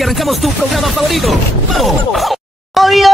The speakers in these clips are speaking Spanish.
y arrancamos tu programa favorito. ¡Vamos! Obvio.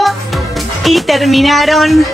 Y terminaron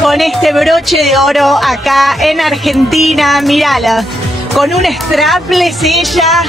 con este broche de oro acá en Argentina. Mírala. Con un strapless ella.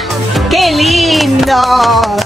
¡Qué lindos!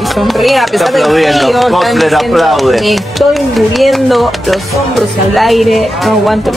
y sonríe a pesar del frío. Están diciendo, aplaude. Me estoy muriendo, los hombros al aire, no aguanto.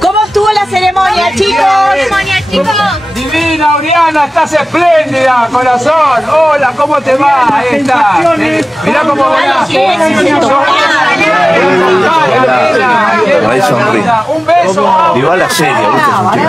¿Cómo estuvo la ceremonia, chicos? Divina, Oriana, estás espléndida, corazón. Hola, ¿cómo te va? Ahí está. Mirá cómo sonríe. Un beso. Y va la serie,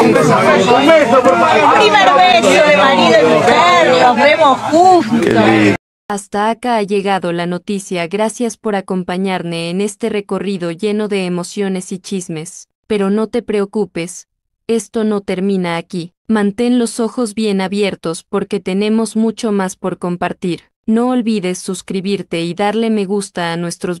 Un beso, un beso, un beso, por favor. Primer beso de marido y mujer. Nos vemos juntos. Hasta acá ha llegado la noticia, gracias por acompañarme en este recorrido lleno de emociones y chismes. Pero no te preocupes, esto no termina aquí. Mantén los ojos bien abiertos porque tenemos mucho más por compartir. No olvides suscribirte y darle me gusta a nuestros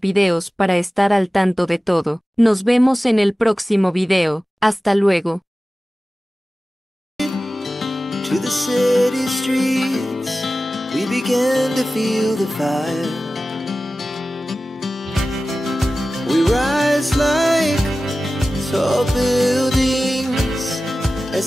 videos para estar al tanto de todo. Nos vemos en el próximo video. Hasta luego.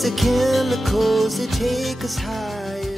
the chemicals that take us high.